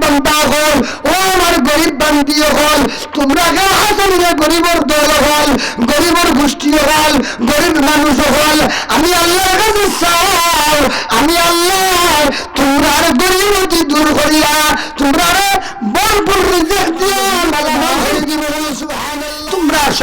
বান্দা হল, ও আমার তোমরা দল হল, গরিবর গোষ্ঠী হল, গরিব মানুষ হল? আমি আল্লাহর কাছে চাও আমি আল্লাহ তোমরার গরিবতি দূর করিয়া তোমরার ভরপুর রিজিক দিয়া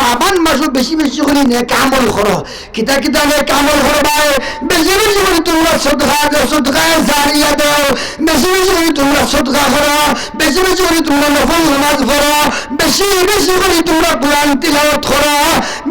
শাবান মাসও বেশি বেশি করে নে কামল করো। কিতা কিতা নে কামল করো ভাই বেশি বেশি করে তোমরা সদকা দাও, সদকা জারিয়া দাও। বেশি বেশি করে তোমরা সদকা করো। বেশি বেশি করে তোমরা নফল নামাজ পড়ো। বেশি বেশি করে তোমরা কোরআন তিলাওয়াত করো।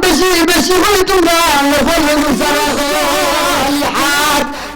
বেশি বেশি করে তোমরা নফল মুসারা করো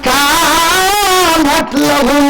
কানাত লাহুম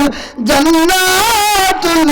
জান্নাতুল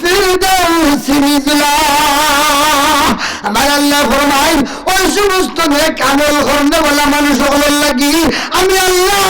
ফিরদাউস নিজলা আমার আল্লাহ ফরমাইন ওই সমস্ত নেক আমল করতে বলা মানুষ সকলের লাগি, আমি আল্লাহ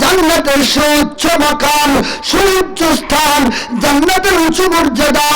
জান্নাতের সুউচ্চ মাকাম সুউচ্চ স্থান, জান্নাতের উঁচু মর্যাদা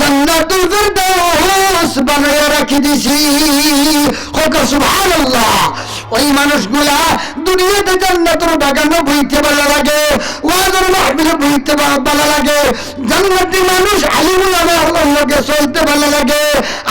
জান্নাতুল ফিরদাউস বানায় রাখি দিছি। হোক সুবহানাল্লাহ। ওই মানুষগুলা দুনিয়াতে জান্নাতের বাগানে বইতে ভালো লাগে, ওয়াজের মাহফিলে বইতে ভালো লাগে। জান্নাতি মানুষ আলিমুল আল্লাহর লগে চলতে ভালো লাগে,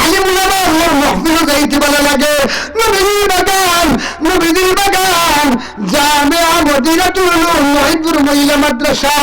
আলিমুল আল্লাহর মাহফিলে যাইতে ভালো লাগে। নবীর বাগান নবীর বাগান জামিয়া মদিনাতুল ওয়াহিদুর মহিলা মাদ্রাসা,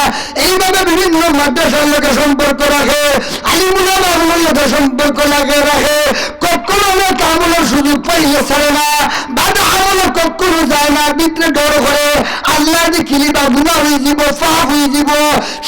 এইভাবে বিভিন্ন মাদ্রাসার লগে সম্পর্ক রাখে, আলিমুল আল্লাহর লগে সম্পর্ক লাগে, রাখে। কখনো কামলের সুযোগ পাইলে ছাড়ে না আমলে কখনো যায় না, ভিতরে ডর করে আল্লাহ দেখিলি বা গুণা হয়ে যাব, পাপ হয়ে যাব,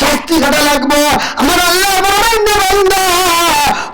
শাস্তি খাটা লাগবো। আমার আল্লাহ না বান্দা,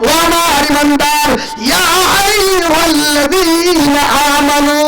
ও আমার ইমানদার ইয়া আইয়ুহাল্লাযীনা আমানু,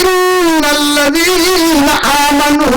ইন্নাল্লাযীনা আমানু,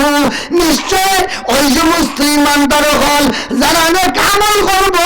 নিশ্চয় ওই সমস্ত ইমানদার হল, যারা নেক আমল করব,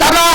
তারা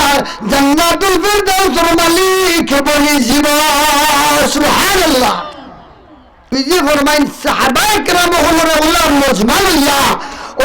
জান্নাতুল ফিরদাউসের মালিক বনি জীব সুবহানাল্লাহ। বিজি ফরমাইন, সাহাবায়ে কেরাম হল আল্লাহ মজমা লইয়া,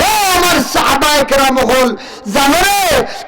ও আমার সাহাবায়ে কেরাম হল জানো রে,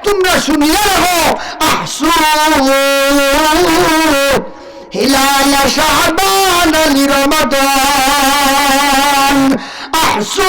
তোমরা শুনিয়া রাখো আহসু হিলাল শাহবান আলী রমাদান আহসু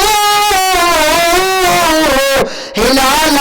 হিলাল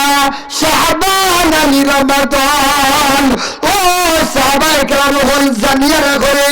শাহবান আলী রমাদান। ও সাহাবায়ে কেরাম হল জানিয়া রাখো রে।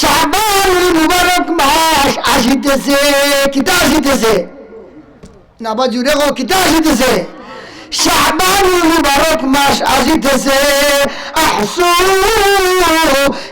শাবান মুবারক মাস আসিতেছে, কিতা আসিতেছে? না বা জুড়ে গো কিতা আসিতেছে? শাবান মুবারক মাস আসিতেছে আহসু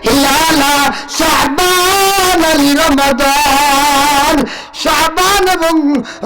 হিলালা শাবান আলী রমাদান। শাবান এবং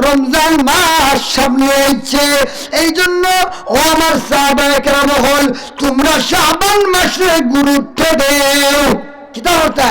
রমজান মাস সামনে হচ্ছে এই জন্য ও আমার সাহাবায়ে কেরাম হল, তোমরা শাবান মাসে গুরুত্ব দেও। কিতা হতা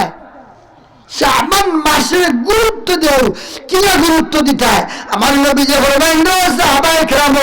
শাবান মাসে গুরুত্ব দেও, কিনা গুরুত্ব দিতে আমার নবী যে বলবেন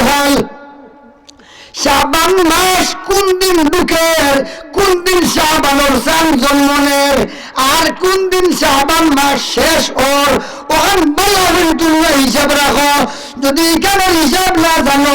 হল শাবান মাস কোন দিন ঢুকের কোন দিন শাবানোর সান জন্মনের, আর কোন দিন শাবান মাস শেষ ওর ওখান করে হিসাব রাখো। যদি এখানে হিসাব না জানো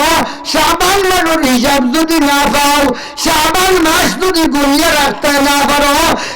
শাবান মাসের হিসাব যদি না পাও শাবান মাস যদি গুলিয়ে রাখতে না পারো,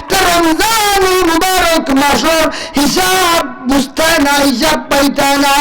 তো রমজান মুবারক মাসের হিসাব বুঝতে না, হিসাব পাইতে না।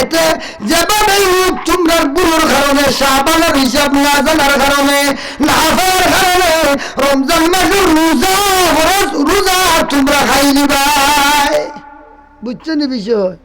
এতে যেভাবে হোক তোমরা গুলোর কারণে শাবানের হিসাব না জানার কারণে, না হওয়ার কারণে, রমজান মাসের রোজা রোজা তোমরা খাই নিবাই বুঝছ নি বিষয়?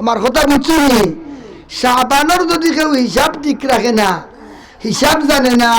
আমার কথা বুঝছ নি শাবানোর যদি কেউ হিসাব ঠিক রাখে না, হিসাব জানে না,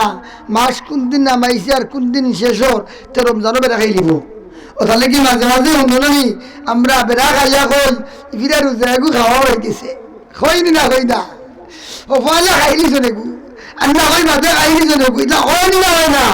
মাস কোন দিন নামাইছে আর কোন দিন শেষ হর তো রমজানও বেড়া খাই দিব। তাহলে কি মাঝে মাঝে শুনি আমরা বেড়া খাইয়া কই ফিরা রোজা এগু খাওয়া হয়ে গেছে। খয়নি না কই না। ও ফয়লা খাইলি চলেগু আর না কই মাঝে খাইলি চলেগু এটা হয়নি না, হয় না।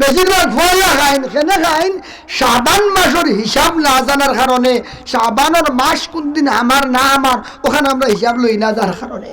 বেশিরভাগ ফয়লা খাইন কেনে খাইন শাবান মাসের হিসাব না জানার কারণে শাবানের মাস কোন দিন আমার না আমার, ওখানে আমরা হিসাব লই না যার কারণে।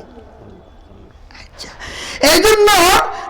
আচ্ছা এই জন্য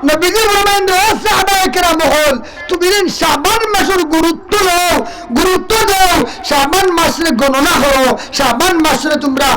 নবীজি বলবেন সাহাবায়ে কেরাম, হল, তুমি শাবান মাসের গুরুত্ব দাও গুরুত্ব দাও শাবান মাসের গণনা করো শাবান মাসের তোমরা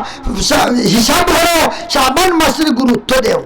হিসাব করো শাবান মাসের গুরুত্ব দেও।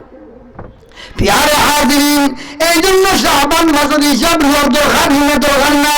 পিয়ারে হাজিরিন এই জন্য শাহবান মাসের হিসাব হওয়ার দরকার না দরকার না।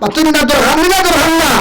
পাতুন না দরকার না দরকার না।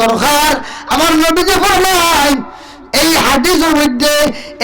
দরকার আমার নবীকে ফরমায়, এই হাদিসের মধ্যে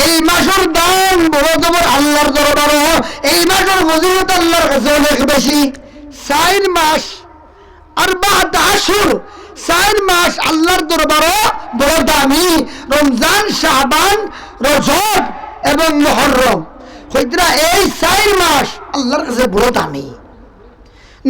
এই মাসের দাম বড় তোমার আল্লাহর দরবারও এই মাসের ফজিলত আল্লাহর কাছে অনেক বেশি। চার মাস আর বাদ আসুর, চার মাস আল্লাহর দরবারও বড় দামি। রমজান, শাহবান, রজব এবং মহরম। হইতরা এই চার মাস আল্লাহর কাছে বড় দামি।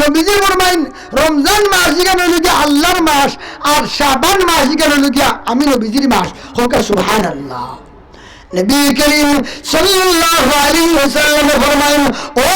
নবীজি ফরমাইন রমজান মাস যেখানে হইল গিয়া আল্লাহর মাস আর শাবান মাস যেখানে হইল গিয়া আমি নবীজির মাস? হোক সুবহান আল্লাহ নবী করিম সাল্লাল্লাহু আলাইহি ওয়াসাল্লাম ফরমাইন ও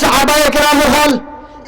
সাহাবায়ে কেরাম হল,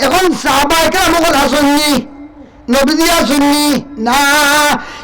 এখন সাহাবায়ে কেরাম হল আসেননি, নবীজি আসেননি। না,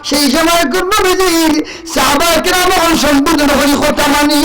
সেই সময় কোন নবীজির সাহাবায়ে কেরাম হল সম্বোধন করি কথা মানি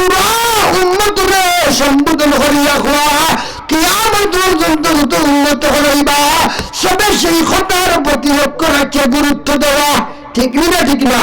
পুরা উম্মতরে সম্বোধন করি রাখা কিয়ামত পর্যন্ত যত উন্নত হইবা, সবে সেই কথার প্রতি লক্ষ্য রাখে গুরুত্ব দেওয়া। ঠিক না ঠিক না?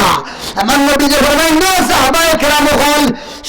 আমার নবী যে ফরমাইন না, সাহাবায়ে কেরাম হল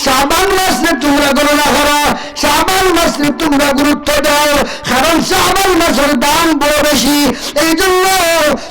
শাবান মাসে তোমরা গণনা করো শাবান মাসে তোমরা গুরুত্ব দাও, কারণ শাবান মাসের দাম বড় বেশি। এই জন্য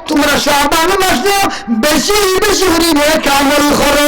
তোমরা শাবান মাসে বেশি বেশি করে আমল করো।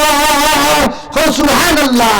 সুবহানাল্লাহ।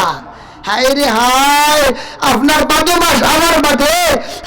হায় রে হায়, আপনার বাদো মাস আমার বাদে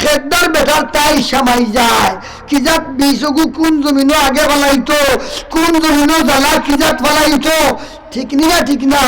খেদার বেটার তাই সামাই যায়। কোন আগে ফেলাইতো, কোন জমিনও জ্বালা ফেলাইতো? ঠিক না ঠিক না।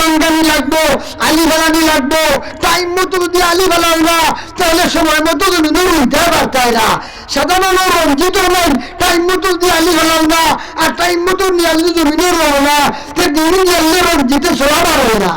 বাঙ্গানি লাগবো, আলি ফেলানি লাগবো টাইম মতো যদি আলি ফেলাই না, তাহলে সময় মতো জমিনও উঠতে পারতাই না। সাধারণ রঞ্জিত নয় টাইম মতো যদি আলি ফেলাও না, আর টাইম মতো নিয়ে জমিনও রো না সে দিন জ্বাললে রঞ্জিতে সরা পারবে না।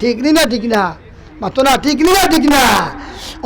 ঠিক নি না, ঠিক না মাতো না, ঠিক নি না, ঠিক না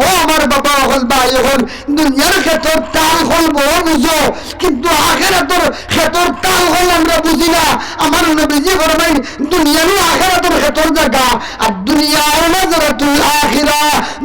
ও আমার বাবা হল ভাই, এখন দুনিয়ার ক্ষেত্র তাল হল বড় বুঝো কিন্তু আখেরাতর ক্ষেত্র তাল হল আমরা বুঝি না। আমার নবীজি ফরমাইন দুনিয়ারও আখেরাতর ক্ষেত্র জায়গা আর দুনিয়ার নাজরাতুল আখিরা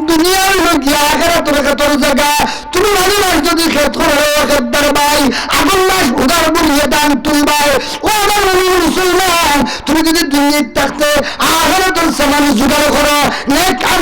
দুনিয়ার লোকি আখেরাতর ক্ষেত্র জায়গা তুমি ভালো মাস যদি ক্ষেত্র হয়ে খেদ্দার ভাই আগুন মাস উদার বুড়িয়ে দান তুলবাই ও আমার মুসলমান তুমি যদি দুনিয়ার থাকতে আখেরাতর সামান জোগাড় করো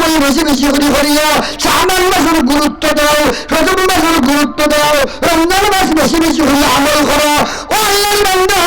নেক বেশি বেশি করে করিও শাবান মাসের গুরুত্ব দাও রজব মাসের গুরুত্ব দাও, রমজান মাস বেশি বেশি হলে আমল করো। ও আল্লাহর বান্দা,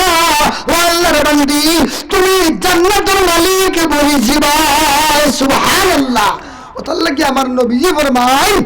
ও আল্লাহর বান্দি, তুমি জান্নাতুল মালিক বলি ভাই সুবহানাল্লাহ। ও তাহলে কি আমার নবীজি ফরমায়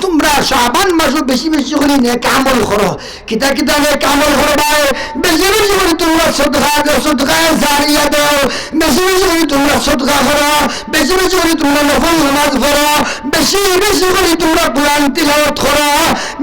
তোমরা শাবান মাসও বেশি বেশি করে নে কামল করো। কিতা কিতা নে কামল করো ভাই? বেশি বেশি করে তোমরা সদকা দাও, সদকা জারিয়া দাও। বেশি বেশি করে তোমরা সদকা করো। বেশি বেশি করে তোমরা নফল নামাজ পড়ো। বেশি বেশি করে তোমরা কোরআন তিলাওয়াত করো।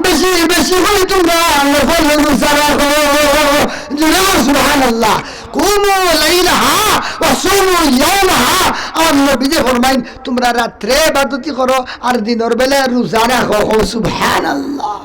বেশি বেশি করে তোমরা নফল মুসারা করো জুড়ে সুবহানাল্লাহ। কুমু লাইলাহা ওয়া সুমু ইয়াওমাহা। আর নবীজি ফরমাইন, তোমরা রাত্রে ইবাদতি করো আর দিনের বেলা রোজা রাখো। সুবহানাল্লাহ।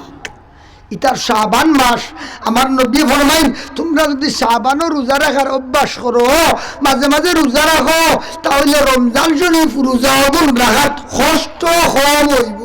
ইতার শাবান মাস। আমার নবী ফরমাইন, তোমরা যদি শাবানও রোজা রাখার অভ্যাস করো, মাঝে মাঝে রোজা রাখো, তাহলে রমজান শরীফ রোজা হবন রাখাত কষ্ট কম হইব।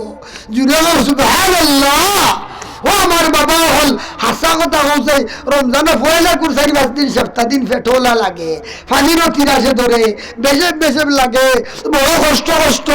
জুড়ে সুবহানাল্লাহ। ও আমার বাবা হল হাসা কথা কইছে রমজানে পয়লা কুর চারি পাঁচ দিন, সপ্তাহ দিন ফেটোলা লাগে, পানিরও তিরাসে ধরে, বেজেব বেজেব লাগে বড় কষ্ট কষ্ট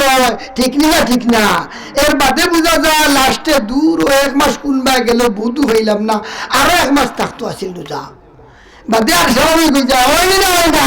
ঠিক না ঠিক না। এর বাদে বোঝা যায় লাস্টে দূর ও এক মাস কোনবা গেল, বুধু হইলাম না, আরও এক মাস থাকতো আছিল রোজা বাদে আর হয়ে যায় হয় না হয় না।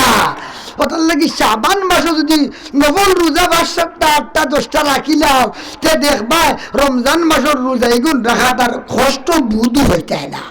ওটার লাগি সাবান মাসে যদি নবল রোজা পাঁচ সাতটা আটটা, দশটা রাখিলাম তে দেখবা রমজান মাসের রোজা এগুন রাখা তার কষ্ট বুধু হইতে না।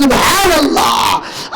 সুবহানাল্লাহ।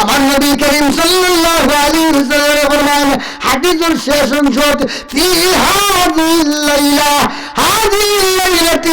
আমার নবী করিম সাল্লাল্লাহু আলাইহি ওয়াসাল্লাম ফরমান হাদিসের শেষ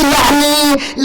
ইয়ানি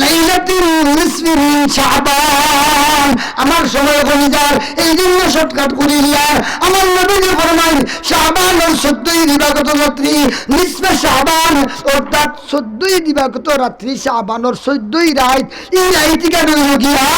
লাইলাতুল নিসফি মিন শাবান। আমার সময় কলিজার এই জন্য শর্টকাট করিলাম আমার নবী যে ফরমান শাবানের চোদ্দই দিবাগত রাত্রি, নিসফে শাবান, অর্থাৎ চোদ্দই দিবাগত রাত্রি শাবানের চোদ্দই রাত। এই রাইতি কেন গিয়া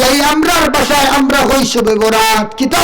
লাই আমরার বাসায় আমরা হই শুভে বরাত। কি তো?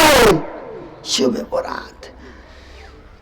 শুভে বরাত।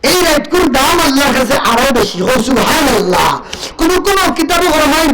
এই রাতকুর দাম আল্লাহর কাছে আরও বেশি। হো সুবহানাল্লাহ। কোন কোন কিতাবে ফরমাইন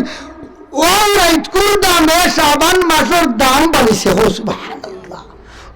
ও রাতকুর দামে শাবান মাসের দাম বাড়িছে হো সুবহানাল্লাহ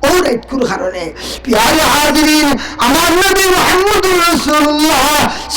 ও রাইটকুর কারণে। পিয়ারে হাজিরিন, আমার নবী মুহাম্মদুর রাসূলুল্লাহ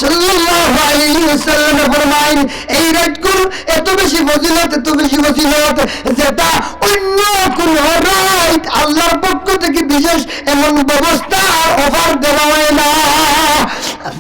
সাল্লাল্লাহু আলাইহি ওয়াসাল্লাম ফরমাইন, এই রাইটকুর এত বেশি ফজিলত, এত বেশি ফজিলত যেটা অন্য কোন রাইট আল্লাহর পক্ষ থেকে বিশেষ এমন ব্যবস্থা অফার দেওয়া হয় না।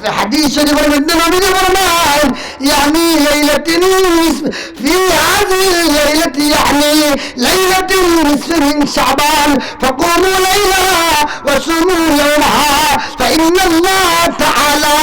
حديث شريف المدينة نبي فرمان يعني ليلة النصف في هذه الليلة يعني ليلة النصف من شعبان فقوموا ليلها وصوموا يومها فإن الله تعالى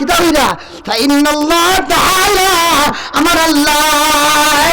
كتابنا فإن الله تعالى أمر الله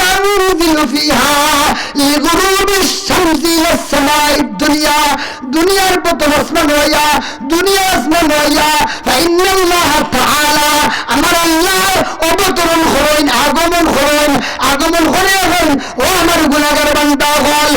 ينزل فيها لغروب الشمس إلى السماء الدنيا دنيا البطن اسمان ويا دنيا اسمان ويا فإن الله تعالى أمر الله অবতরণ করেন আগমন করেন আগমন করে এখন ও আমার গুণাগার বান্দা হল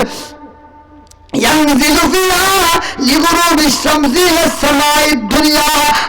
ينزل فيها لغروب الشمس إلى السماء দুনিয়া,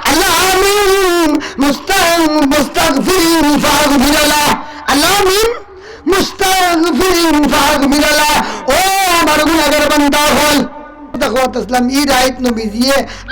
আল্লাহ আমিন। মুস্তাগফির ফাগফির লাহ আল্লাহ আমিন। মুস্তাগফির ফাগফির ও আমার গুনাহগার বান্দা হল। দেখওয়াত ইসলাম ই রাইত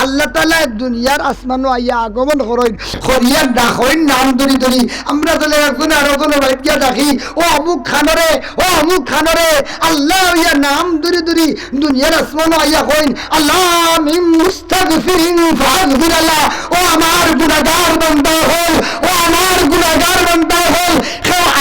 আল্লাহ তাআলা দুনিয়ার আসমান আইয়া আগমন করেন। করিয়া ডাকইন নাম ধরি ধরি। আমরা তো একজন আর কোন বাড়িতে গিয়া ডাকি ও অমুক খানরে, ও অমুক খানরে, আল্লাহ ইয়া নাম ধরি ধরি দুনিয়ার আসমান আইয়া কইন, আল্লাহ মিন মুস্তাগফিরিন ফাগফির লা ও আমার গুনাহগার বান্দা হল, ও আমার গুনাহগার বান্দা হল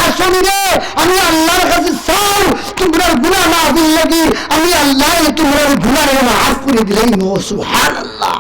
আসনি রে আমি আল্লাহর কাছে চাও তোমরা গুনাহ না লাগি আমি আল্লাহ তোমরা গুনাহ মাফ করে দিলেই নো সুবহানাল্লাহ।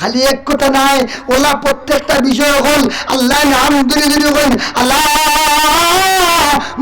খালি এক কথা নাই, ওলা প্রত্যেকটা বিষয় হল, আল্লাহ নাম ধরে ধরে হল আল্লাহ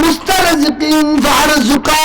মুস্তারজিকিন ফারজুকা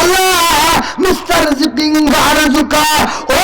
আল্লাহ মুস্তারজিকিন ফারজুকা ও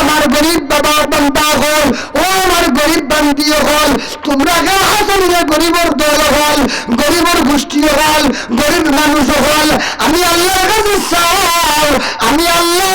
আমার গরিব বাবা বান্দা হল, ও আমার গরিব বান্দি হল। তোমরা কে হাসন গরিবর দল হল, গরিবর গোষ্ঠী হল, গরিব মানুষ হল? আমি আল্লাহর কাছে চাও আমি আল্লাহ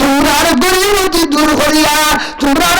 তোমরা গরিবতি দূর করিয়া তোমরা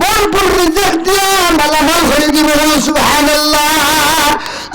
ভরপুর রিজেক দিয়া মালামাল করে দিব সুবহানাল্লাহ।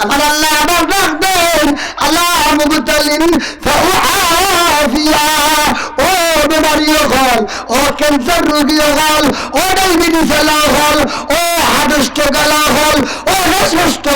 আমার আল্লাহ আমার রাখবেন, আল্লাহ মুবতালিন ও ক্যান্সার রোগী হল ও ডায়াবেটিস হল ও হার্ট গলা হল ও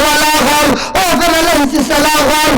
গলা হল ও প্যারালাইসিস হল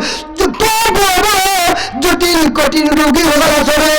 জটিল কঠিন রোগী হল আসলে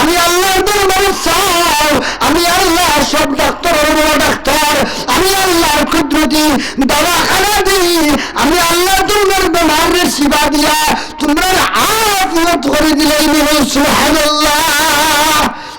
আমি আল্লাহর দরবারে চাও আমি আল্লাহ সব ডাক্তারের বড় ডাক্তার, আমি আল্লাহর কুদরতি দওয়াখানা দিই, আমি আল্লাহ তোমার বেমারের সেবা দিয়া তোমরা আফিয়ত করে দিলেই বলো, সুবহানাল্লাহ।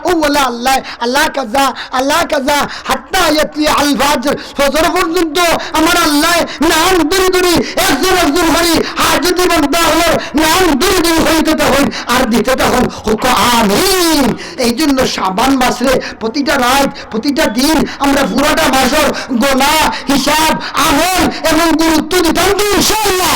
ও আল্লাহ আল্লাহ কাজা আল্লাহ কাজা হাত্তা ইয়াতলি আল ফাজর পর্যন্ত আমার আল্লাহ নাম দূরে দূরে একজন একজন করে হাজতে বন্ধা হলো নাম দূরে দূরে হইতে তখন আর দিতে তখন হুক, আমিন। এই জন্য সাবান মাসে প্রতিটা রাত, প্রতিটা দিন আমরা পুরোটা মাসের গোনা, হিসাব, আমল এবং গুরুত্ব দিতাম ইনশাআল্লাহ।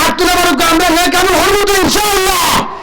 আর তোরা আমরা কেমন হইব তো, ইনশাআল্লাহ।